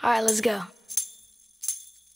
Alright, let's go.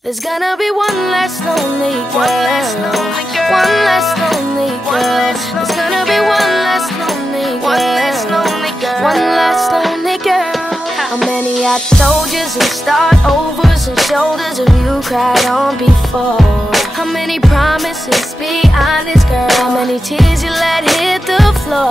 There's gonna be one less lonely girl. One less lonely girl. One less lonely girl. There's gonna be one less lonely girl. One less lonely girl. One less lonely girl. How many I told soldiers and start overs and shoulders have you cried on before? How many promises? Be honest, girl. How many tears you let hit the floor?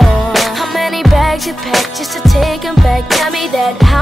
How many bags you packed just to take them back? Tell me that. How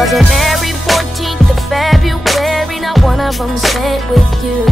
wasn't every 14th of February, one of them spent with you.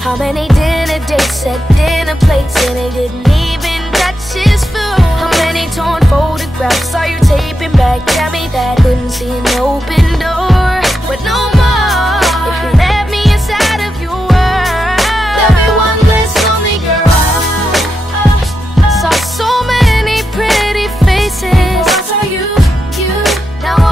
How many dinner dates at dinner plates and they didn't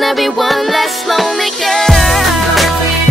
gonna be one less lonely girl.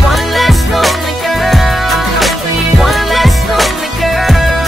One less lonely girl. One less lonely girl.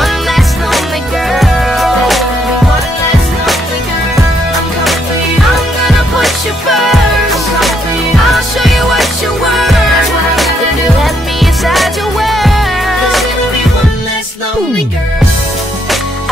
One less lonely girl. One less lonely girl. I'm gonna put you first. I'll show you what you're worth. If you let me inside your world, there's gonna be one less lonely girl.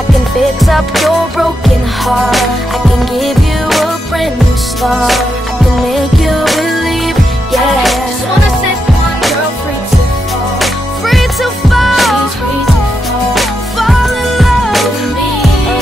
I can fix up your broken heart. I can give you a brand new start. I can make you believe, yeah. Just wanna set one girl free to fall, free to fall. She's free to fall, fall in love with me.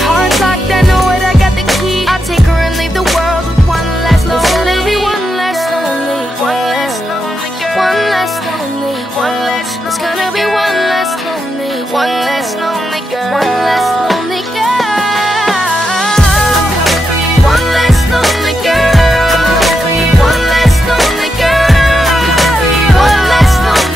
Heart's locked, I know it. I got the key. I'll take her and leave the world with one less lonely. There's gonna be one less lonely, one less lonely girl. One less lonely, one less. There's gonna be one less lonely, one less lonely girl. One less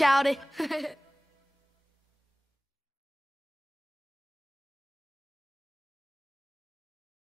inside